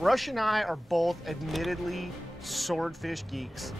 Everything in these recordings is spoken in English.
Rush and I are both admittedly swordfish geeks.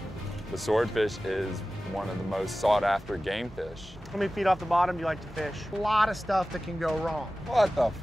The swordfish is one of the most sought after game fish. How many feet off the bottom do you like to fish? A lot of stuff that can go wrong. What the f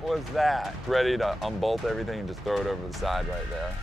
was that? Ready to unbolt everything and just throw it over the side right there.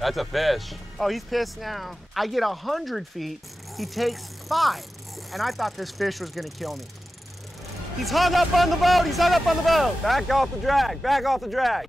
That's a fish. Oh, he's pissed now. I get 100 feet, he takes five. And I thought this fish was gonna kill me. He's hung up on the boat, he's hung up on the boat. Back off the drag, back off the drag.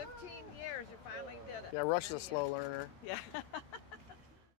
After 15 years, you finally did it. Yeah, Rush is a slow learner. Yeah.